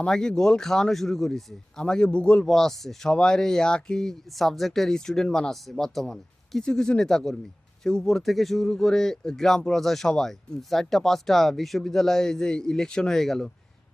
আমাকে গোল খাওয়ানো শুরু করেছে। আমাকে ভূগোল পড়াচ্ছে। সবাই একই সাবজেক্টের স্টুডেন্ট বানাচ্ছে বর্তমানে। কিছু কিছু নেতাকর্মী। সে উপর থেকে শুরু করে গ্রাম পর্যায়ে সবাই। চারটা পাঁচটা বিশ্ববিদ্যালয়ে যে ইলেকশন হয়ে গেল,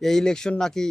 এই ইলেকশন নাকি,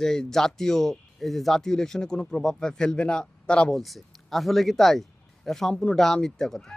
যে জাতীয়, এই যে জাতীয় ইলেকশনে কোনো প্রভাব ফেলবে না, তারা বলছে। আসলে কি তাই? এটা সম্পূর্ণ ডাহা মিথ্যা কথা।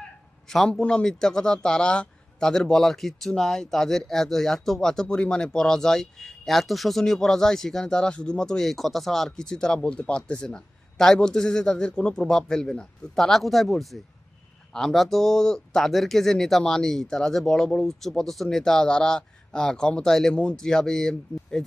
সম্পূর্ণ মিথ্যা কথা তারা তাদের বলার কিচ্ছু নাই, তাদের এত এত এত পরিমাণে পরাজয়, এত শোচনীয় পরাজয়, সেখানে তারা শুধুমাত্র এই কথা ছাড়া আর কিছুই তারা বলতে পারতেছে না। তাই বলতেছে যে তাদের কোনো প্রভাব ফেলবে না। তো তারা কোথায় পড়ছে? আমরা তো তাদেরকে যে নেতা মানি, তারা যে বড় বড় উচ্চপদস্থ নেতা, যারা ক্ষমতা এলে মন্ত্রী হবে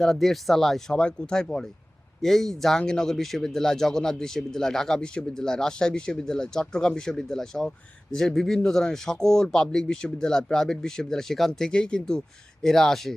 যারা দেশ চালায়, সবাই কোথায় পড়ে? এই জাহাঙ্গীরনগর বিশ্ববিদ্যালয়, জগন্নাথ বিশ্ববিদ্যালয়, ঢাকা বিশ্ববিদ্যালয়, রাজশাহী বিশ্ববিদ্যালয়, চট্টগ্রাম বিশ্ববিদ্যালয় সহ দেশের বিভিন্ন ধরনের সকল পাবলিক বিশ্ববিদ্যালয় প্রাইভেট বিশ্ববিদ্যালয় সেখান থেকেই কিন্তু এরা আসে।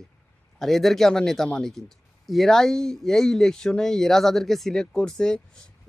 আর এদেরকে আমরা নেতা মানি কিন্তু। এরাই এই ইলেকশনে এরা যাদেরকে সিলেক্ট করছে,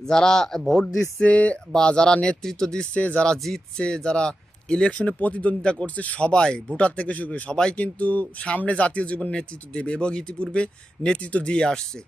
যারা ভোট দিচ্ছে বা যারা নেতৃত্ব দিচ্ছে, যারা জিতছে, যারা ইলেকশনে প্রতিদ্বন্দ্বিতা করছে, সবাই, ভোটার থেকে শুরু করে সবাই কিন্তু সামনে জাতীয় জীবন নেতৃত্ব দেবে এবং ইতিপূর্বে নেতৃত্ব দিয়ে আসছে।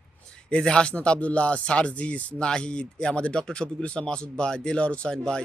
এই যে হাসনাত আবদুল্লাহ, সারজিস, নাহিদ এ আমাদের ডক্টর শফিকুল ইসলাম মাসুদ ভাই, দেলোয়ার হুসাইন ভাই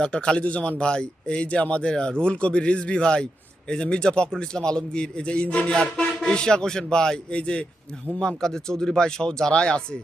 ডক্টর খালিদুজ্জামান ভাই, এই যে আমাদের রুহুল কবির রিজভি ভাই, এই যে মির্জা ফখরুল ইসলাম আলমগীর, এই যে ইঞ্জিনিয়ার ইশাক হোসেন ভাই, এই যে হুম্মাম কাদের চৌধুরী ভাই সহ যারাই আছে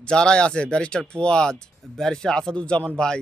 যারাই আছে, ব্যারিস্টার ফুয়াদ, ব্যারিস্টার আসাদুজ্জামান ভাই,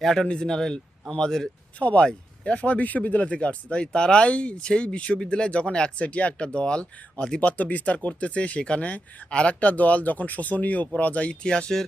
অ্যাটর্নি জেনারেল, আমাদের সবাই। এরা সবাই বিশ্ববিদ্যালয় থেকে আসছে। তাই তারাই সেই বিশ্ববিদ্যালয়ে যখন একচেটিয়া একটা দল আধিপত্য বিস্তার করতেছে, সেখানে আর একটা দল যখন শোষণীয় পরাজয়, ইতিহাসের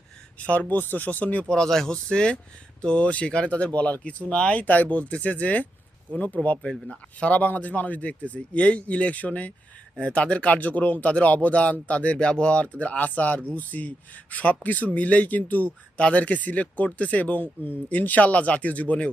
সর্বোচ্চ শোষণীয় পরাজয় হচ্ছে, তো সেখানে তাদের বলার কিছু নাই। তাই বলতেছে যে কোনো প্রভাব ফেলবে না। সারা বাংলাদেশ মানুষ দেখতেছে, এই ইলেকশনে তাদের কার্যক্রম, তাদের অবদান, তাদের ব্যবহার, তাদের আচার, রুচি সব কিছু মিলেই কিন্তু তাদেরকে সিলেক্ট করতেছে এবং ইনশাল্লাহ জাতীয় জীবনেও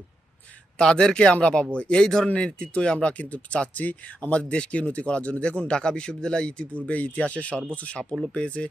তাদেরকে আমরা পাবো। এই ধরনের নেতৃত্বই আমরা কিন্তু চাচ্ছি আমাদের দেশকে উন্নতি করার জন্য। দেখুন, ঢাকা বিশ্ববিদ্যালয় ইতিপূর্বে ইতিহাসে সর্বোচ্চ সাফল্য পেয়েছে।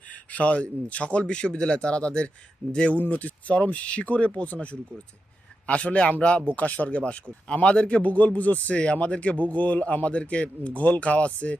সকল বিশ্ববিদ্যালয়ে তারা তাদের যে উন্নতি চরম শিখরে পৌঁছানো শুরু করেছে। আসলে আমরা বোকার স্বর্গে বাস করি। আমাদেরকে ভূগোল বুঝোচ্ছে, আমাদেরকে ভূগোল, আমাদেরকে ঘোল খাওয়াচ্ছে।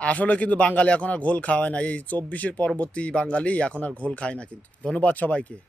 আসলে কিন্তু বাঙালি এখন আর ঘোল খাওয়ায় না। এই চব্বিশের পরবর্তী বাঙালি এখন আর ঘোল খায় না কিন্তু। ধন্যবাদ সবাইকে।